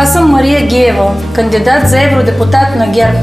Аз съм Мария Гиева, кандидат за евродепутат на ГЕРБ.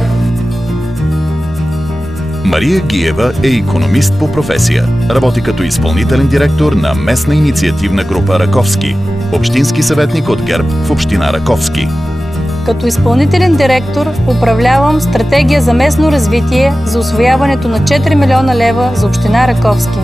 Мария Гиева е економист по професия. Работи като изпълнителен директор на местна инициативна група Раковски. Общински съветник от ГЕРБ в община Раковски. Като изпълнителен директор управлявам стратегия за местно развитие за освояването на 4 милиона лева за община Раковски.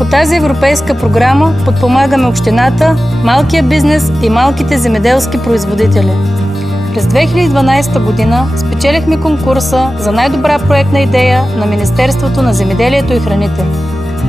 По тази европейска програма подпомагаме общината, малкия бизнес и малките земеделски производители. През 2012 година спечелихме конкурса за най-добра проектна идея на Министерството на земеделието и храните.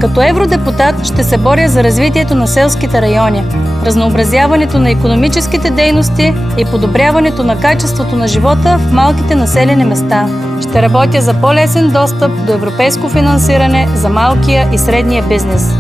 Като евродепутат ще се боря за развитието на селските райони, разнообразяването на економическите дейности и подобряването на качеството на живота в малките населени места. Ще работя за по-лесен достъп до европейско финансиране за малкия и средния бизнес.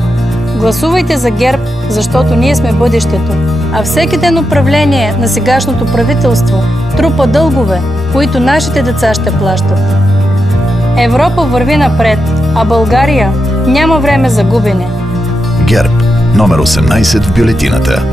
Гласувайте за ГЕРБ, защото ние сме бъдещето. А всеки ден управление на сегашното правителство трупа дългове, които нашите деца ще плащат. Европа върви напред, а България няма време за губене. ГЕРБ. Номер 18 в бюлетината.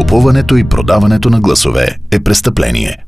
Купуването и продаването на гласове е престъпление.